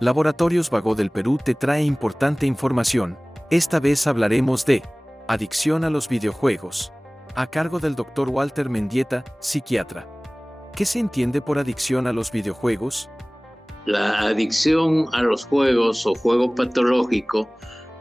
Laboratorios Vago del Perú te trae importante información. Esta vez hablaremos de adicción a los videojuegos, a cargo del Dr. Walter Mendieta, psiquiatra. ¿Qué se entiende por adicción a los videojuegos? La adicción a los juegos o juego patológico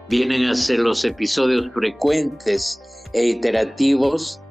vienen a ser los episodios frecuentes e iterativos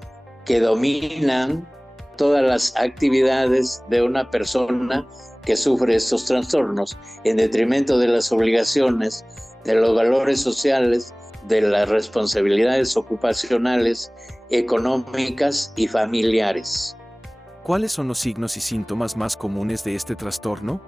que dominan todas las actividades de una persona que sufre estos trastornos en detrimento de las obligaciones, de los valores sociales, de las responsabilidades ocupacionales, económicas y familiares. ¿Cuáles son los signos y síntomas más comunes de este trastorno?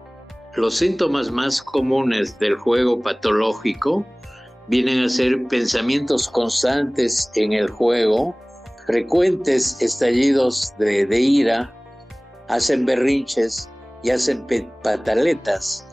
Los síntomas más comunes del juego patológico vienen a ser pensamientos constantes en el juego, frecuentes estallidos de, ira, hacen berrinches y hacen pataletas,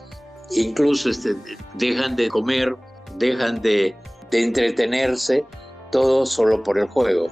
incluso este, dejan de comer, dejan de, de entretenerse, todo solo por el juego.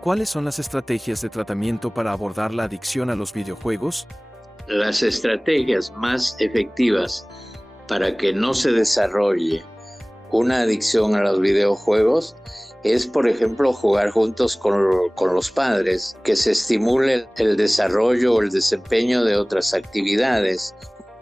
¿Cuáles son las estrategias de tratamiento para abordar la adicción a los videojuegos? Las estrategias más efectivas para que no se desarrolle una adicción a los videojuegos es, por ejemplo, jugar juntos con, los padres, que se estimule el desarrollo o el desempeño de otras actividades,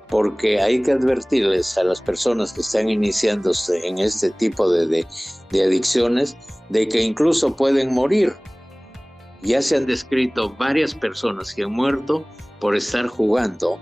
porque hay que advertirles a las personas que están iniciándose en este tipo de, de adicciones de que incluso pueden morir. Ya se han descrito varias personas que han muerto por estar jugando,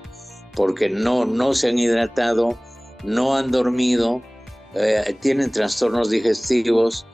porque no, no se han hidratado, no han dormido, eh, tienen trastornos digestivos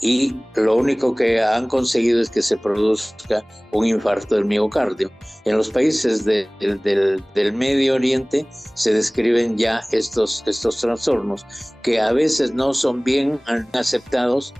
y lo único que han conseguido es que se produzca un infarto del miocardio. En los países del, Medio Oriente se describen ya estos, estos trastornos que a veces no son bien aceptados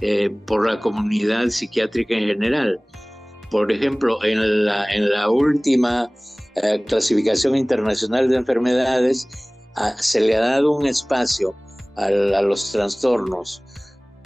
eh, por la comunidad psiquiátrica en general. Por ejemplo, en la, en la última eh, clasificación internacional de enfermedades ah, se le ha dado un espacio a, los trastornos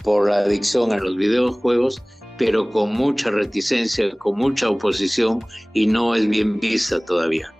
por la adicción a los videojuegos, pero con mucha reticencia, con mucha oposición y no es bien vista todavía.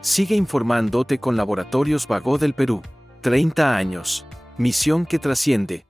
Sigue informándote con Laboratorios Vago del Perú. 30 años. Misión que trasciende.